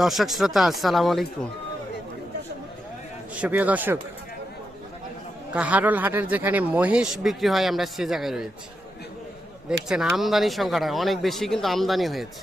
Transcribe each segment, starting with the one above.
দর্শক শ্রোতা, আসসালামু আলাইকুম। সুপ্রিয় দর্শক, কাহারল হাটের যেখানে মহিষ বিক্রি হয়, আমরা সে জায়গায় রয়েছি। দেখছেন, আমদানি সংখ্যাটা অনেক বেশি, কিন্তু আমদানি হয়েছে।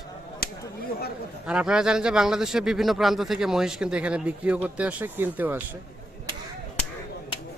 আর আপনারা জানেন যে বাংলাদেশের বিভিন্ন প্রান্ত থেকে মহিষ কিন্তু এখানে বিক্রিও করতে আসে, কিনতেও আসে।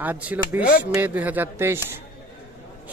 আজ ছিল বিশ মে দু হাজার তেইশ,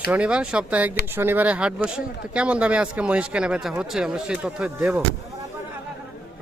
শনিবার। সপ্তাহে একদিন শনিবারে হাট বসে। তো কেমন দামে আজকে মহিষ কেনা বেচা হচ্ছে, আমরা সেই তথ্য দেব।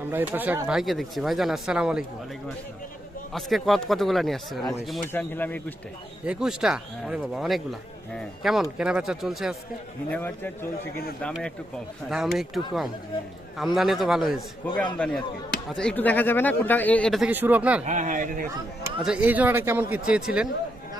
আমরা এই পাশে এক ভাইকে দেখছি। ভাইজান আসসালামু আলাইকুম। ওয়ালাইকুম আসসালাম। আজকে কত কতগুলা নিয়ে আসছিলেন আজকে মহিষ আনছিলাম একুশটায় একুশটা? আরে বাবা অনেকগুলা। হ্যাঁ। কেমন? কেনা বেচা চলছে আজকে? বাচ্চা চলছে কিন্তু দামে একটু কম। দাম একটু কম। আমদানি তো ভালো হয়েছে। খুবই আমদানি আজকে। আচ্ছা একটু দেখা যাবে না? কোনটা এটা থেকে শুরু আপনার? হ্যাঁ হ্যাঁ এটা থেকে ছিল আচ্ছা এই জোড়াটা কেমন কি চেয়েছিলেন?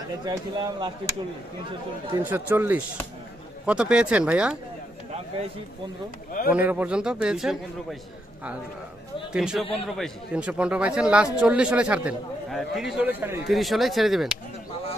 এটা চাইছিলাম লাস্টে চল্লিশ তিনশো চল্লিশ। তিনশো চল্লিশ। কত পেয়েছেন ভাইয়া? দাম পেয়েছি পনেরো। পনেরো পর্যন্ত পেয়েছেন? পনেরো পাইছি। আর তিনশো পনেরো পাইছি। তিনশো পনেরো পাইছেন লাস্ট চল্লিশ হলে ছাড়তেন হ্যাঁ তিরিশ হলে ছাড়ে দিবেন।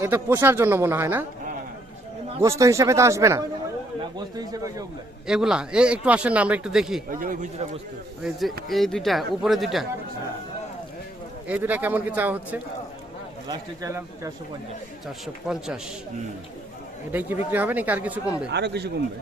এ তো পোষার জন্য মনে হয় না? হ্যাঁ গোস্ত হিসাবে তো আসবে না। এগুলা এ একটু আসেন না আমরা একটু দেখি। এই যে এই দুইটা উপরে দুইটা। এই দুইটা কেমন কি চাওয়া হচ্ছে? চারশো পঞ্চাশ। এটাই কি বিক্রি হবে নাকি আর কিছু কমবে? আরও কিছু কমবে।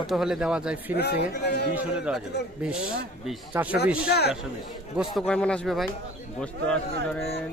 কত হলে দেওয়া যায় ফিনিশিং এ বিশ হলে দেওয়া যাবে। বিশ। বিশ। চারশো বিশ। চারশো বিশ। গোস্ত কয় মন আসবে ভাই? গোস্ত আসবে ধরেন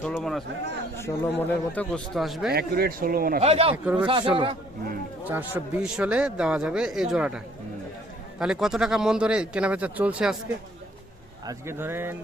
ষোলো মন আসবে। ষোলো মনের মতো গোস্ত আসবে। অ্যাকুরেট মন আসবে। হলে দেওয়া যাবে এই জোড়াটা। তাহলে কত টাকা মন ধরে কেনাবেচা চলছে আজকে? আজকে ধরেন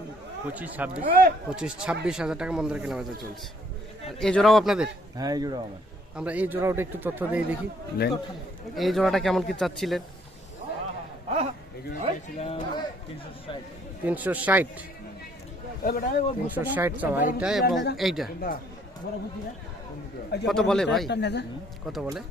পঁচিশ ছাব্বিশ। পঁচিশ ছাব্বিশ হাজার টাকা মন ধরে কেনাবেচা চলছে। আর এই জোড়াও আপনাদের? হ্যাঁ এই জোড়া আমার। আমরা এই জোড়াটা একটু তথ্য দিয়ে দেখি। এই জোড়াটা কেমন কি চাচ্ছিলেন? তিনশো ষাট। তিনশো ষাট চাওয়া এইটা এবং এইটা। কত বলে ভাই? কত বলে?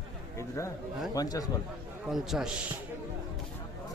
হ্যাঁ? পঞ্চাশ। বল পঞ্চাশ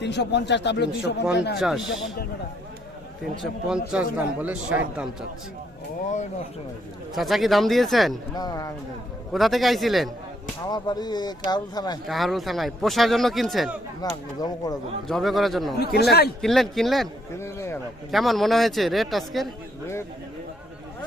তিনশো পঞ্চাশ তিনশো পঞ্চাশ তিনশো পঞ্চাশ দাম বলে ষাট দাম চাচ্ছে। চাচা কি দাম দিয়েছেন? না আমি দেব। না। কোথা থেকে আইছিলেন? আমার বাড়ি কারুল থানায়। কাহারুল থানায়। পোষার জন্য কিনছেন? না জমা করে দেবো জবে করার জন্য। কিনলেন? কিনলেন? কিনলেন? নেই কেমন মনে হয়েছে রেট আজকের? রেট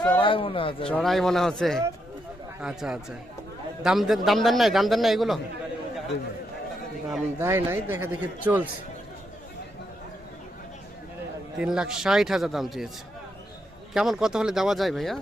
চড়াই মনে আছে চড়াই মনে হচ্ছে। আচ্ছা আচ্ছা। দাম দাম দেন নাই? দাম দেন না এগুলো? দাম দেয় নাই। দেখা দেখি চলছে। তিন লাখ ষাট হাজার দাম চেয়েছে। কেমন কত হলে দেওয়া যায় ভাইয়া?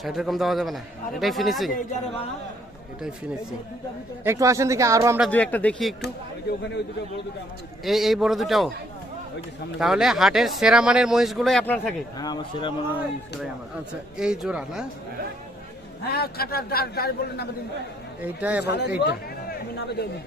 ষাটের কম দেওয়া যাবে? না। এটাই ফিনিশিং এটাই ফিনিশিং একটু আসেন দেখি আরও আমরা দুই একটা দেখি একটু। ওই যে ওখানে ওই দুটো বড় দুটো আমার এই এই বড় দুটাও। তাহলে হাটের সেরা মানের মহিষগুলোই আপনার থাকে? হ্যাঁ আমার সেরা আমার আচ্ছা এই জোড়া না? হ্যাঁ কাটার দাঁড় দাঁড় বলে নামে দিন। এইটা এবং এইটা। আমি নামে দেবো।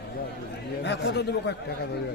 হ্যাঁ কত দেবো কয়েক টাকা দেবো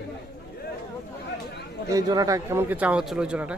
এই জোড়াটা কেমন কি চাওয়া হচ্ছিল ওই জোড়াটা?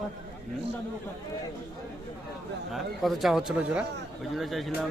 কত চা হচ্ছিল জোড়া? ওই জোড়া চাইছিলাম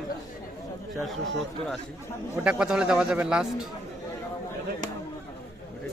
চারশো সত্তর আশি। ওটা কত হলে দেওয়া যাবে লাস্ট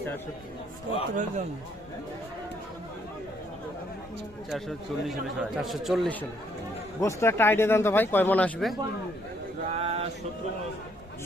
চারশো চারশো চল্লিশ হলে চারশো চল্লিশ হলে। গোস্ত একটা আইডিয়া দেন তো ভাই কয় মন আসবে? সত্তর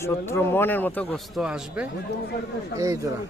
সতেরো মনের মতো গোস্ত আসবে। এই জোড়া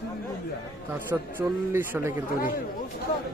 চারশো চল্লিশ হলে কিন্তু উনি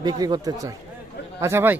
বিক্রি করতে চায়। আচ্ছা ভাই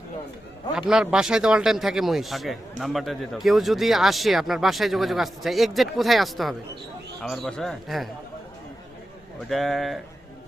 আপনার বাসায় তো অল টাইম থাকে মহিষ। থাকে নাম্বারটা দিতে হবে। কেউ যদি আসে আপনার বাসায় যোগাযোগ আসতে চায় এক্সাক্ট কোথায় আসতে হবে? আমার বাসায়? হ্যাঁ। ওটা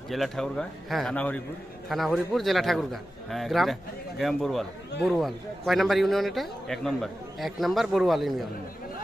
জেলা ঠাকুরগাঁ হ্যাঁ। থানা হরিপুর। থানা হরিপুর জেলা ঠাকুরগাঁ। হ্যাঁ গ্রাম? গ্রাম গ্রাম বড়ুয়াল। বড়ুয়াল। কয় নাম্বার ইউনিয়ন এটা? এক নম্বর। এক নাম্বার বড়ুয়াল ইউনিয়ন।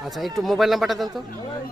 আচ্ছা একটু মোবাইল নাম্বারটা দেন তো।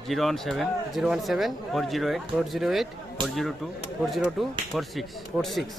Zero one seven. Zero one seven. Four zero eight. Four zero eight. Four zero two. Four zero two. Four six. Four six.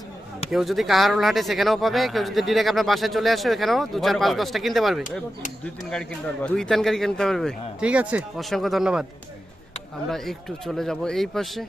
কেউ যদি কাহারুল হাটে সেখানেও পাবে কেউ যদি ডিরেক্ট আপনার বাসায় চলে আসে এখানেও দু চার পাঁচ দশটা কিনতে পারবে। দুই তিন গাড়ি কিনতে পারব। দুই তিন গাড়ি কিনতে পারবে। হ্যাঁ। ঠিক আছে অসংখ্য ধন্যবাদ। আমরা একটু চলে যাব এই পাশে।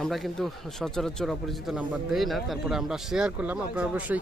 আমরা কিন্তু সচরাচর অপরিচিত নাম্বার দেই না তারপরে আমরা শেয়ার করলাম। আপনারা অবশ্যই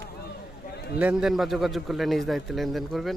লেনদেন বা যোগাযোগ করলে নিজ দায়িত্বে লেনদেন করবেন।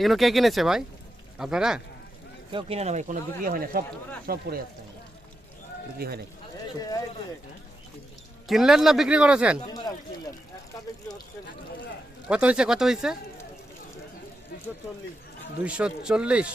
এগুলো কে কিনেছে ভাই? আপনারা? কেউ কিনে না ভাই কোনো বিক্রি হয় না সব সব পড়ে যাচ্ছে বিক্রি হয় না। কিনলেন না বিক্রি করেছেন? কত হয়েছে কত হয়েছে? দুইশো চল্লিশ।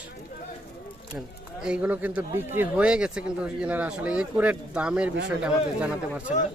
এইগুলো কিন্তু বিক্রি হয়ে গেছে কিন্তু এনারা আসলে একুরেট দামের বিষয়টা আমাদের জানাতে পারছে না।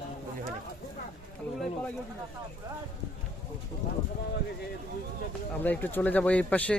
আমরা একটু চলে যাব এই পাশে।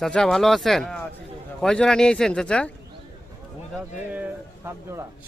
চাচা ভালো আছেন? কয় জোড়া নিয়েছেন চাচা?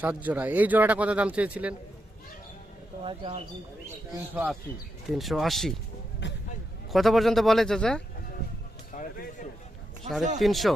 সাত জোড়া। এই জোড়াটা কত দাম চেয়েছিলেন? তিনশো আশি। কত পর্যন্ত বলে চাচা? সাড়ে তিনশো।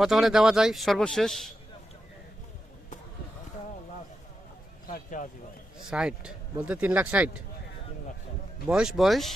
কত হলে দেওয়া যায় সর্বশেষ? ষাট। বলতে তিন লাখ ষাট। বয়স বয়স?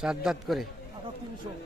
চার দাঁত করে।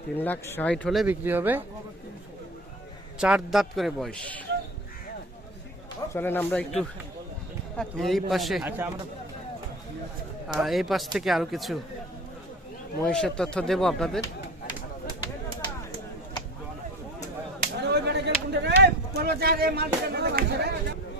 তিন লাখ ষাট হলে বিক্রি হবে। চার দাঁত করে বয়স। চলেন আমরা একটু এই পাশে। এই পাশ থেকে আরও কিছু মহিষের তথ্য দেব আপনাদের।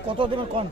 কত দেবেন কন?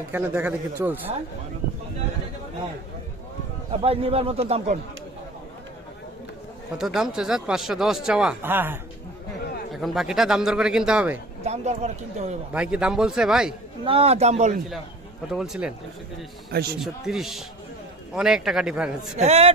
এখানে দেখা দেখি চলছে। হ্যাঁ। ভাই নিবার মতন দাম কন? কত দাম? চেজাত পাঁচশো দশ চাওয়া। হ্যাঁ হ্যাঁ। এখন বাকিটা দাম দর করে কিনতে হবে? দাম দর করে কিনতে হবে ভাই। কি দাম বলছে ভাই? না দাম বলেন। কত বলছিলেন? তিনশো তিরিশ। অনেক টাকা ডিফারেন্স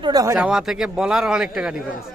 টোটা হয় না। থেকে বলার অনেক টাকা ডিফারেন্স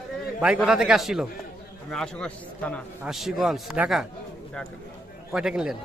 ভাই কোথা থেকে আসছিল? আমি আশুগঞ্জ থানা। আশিগঞ্জ ঢাকা? ঢাকা। কয়টা কিনলেন?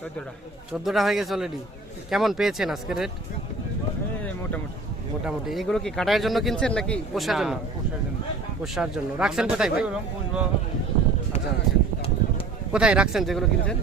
চোদ্দোটা। চোদ্দোটা হয়ে গেছে অলরেডি কেমন পেয়েছেন আজকে রেট মোটামুটি। মোটামুটি। এগুলো কি কাটার জন্য কিনছেন নাকি পোষার জন্য? না, পোষার জন্য। পোষার জন্য। রাখছেন কোথায় ভাই? কোথায় রাখছেন যেগুলো কিনছেন?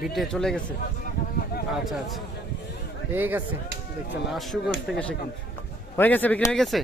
বিটে চলে গেছে। আচ্ছা আচ্ছা। ঠিক আছে দেখছেন আশুগঞ্জ থেকে সে কিনছে। হয়ে গেছে বিক্রি হয়ে গেছে?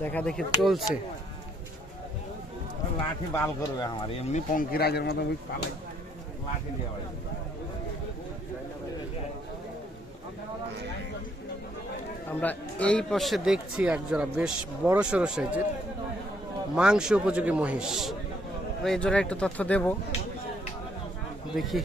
দেখা দেখি চলছে। লাঠি বাল করবে আমার এমনি পঙ্কিরাজের মতো ওই পালাই লাঠি দিয়ে আমরা এই পাশে দেখছি একজোড়া বেশ বড় সড়ো সাইজের মাংস উপযোগী মহিষ। এই জোড়া একটু তথ্য দেব। দেখি।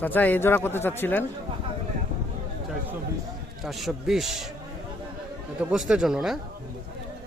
চাচা, এই জোড়া কত চাচ্ছিলেন? চারশো বিশ। তো গোস্তের জন্য না?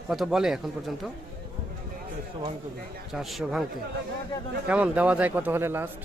কত বলে এখন পর্যন্ত? চারশো ভাঙতে। কেমন দেওয়া যায়, কত হলে লাস্ট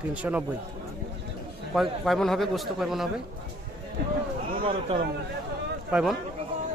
তিনশো নব্বই। কয় কয় মন হবে গোস্ত? কয় মন হবে? কয় মন?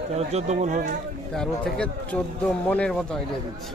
তেরো চোদ্দ মন হবে। তেরো থেকে চোদ্দ মনের মতো আইডিয়া দিচ্ছি।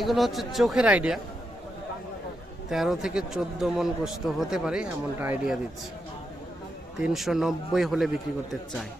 এগুলো হচ্ছে চোখের আইডিয়া তেরো থেকে চোদ্দ মন গোস্ত হতে পারে এমনটা আইডিয়া দিচ্ছি। তিনশো নব্বই হলে বিক্রি করতে চাই।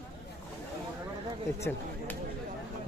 দেখছেন?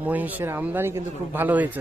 মহিষের আমদানি কিন্তু খুব ভালো হয়েছে